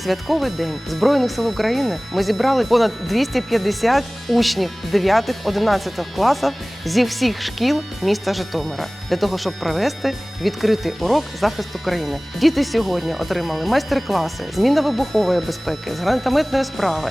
святковий день Збройних сил України ми зібрали понад 250 учнів 9-11 класів зі всіх шкіл міста Житомира для того, щоб провести відкритий урок захисту країни. Діти сьогодні отримали майстер-класи з мінно-вибухової безпеки, з гранатометної справи.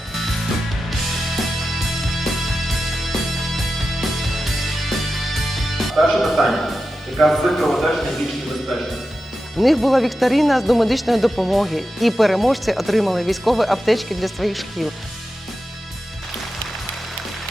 Перше питання. Яка з кровотеж найбільш небезпечна? В них була вікторина з домедичної допомоги, і переможці отримали військові аптечки для своїх шкіл.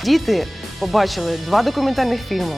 Діти побачили два документальних фільми.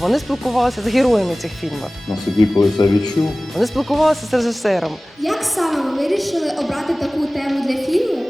Вони спілкувалися з героями цих фільмів. На собі, коли це відчув, Вони спілкувалися з режисером. Як саме ви вирішили обрати таку тему для фільму?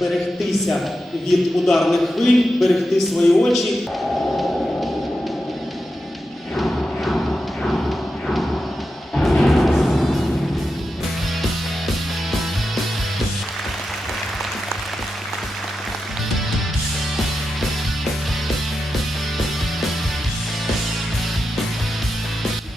берегтися від ударних хвиль, берегти свої очі.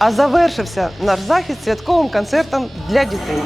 А завершився наш захід святковим концертом для дітей.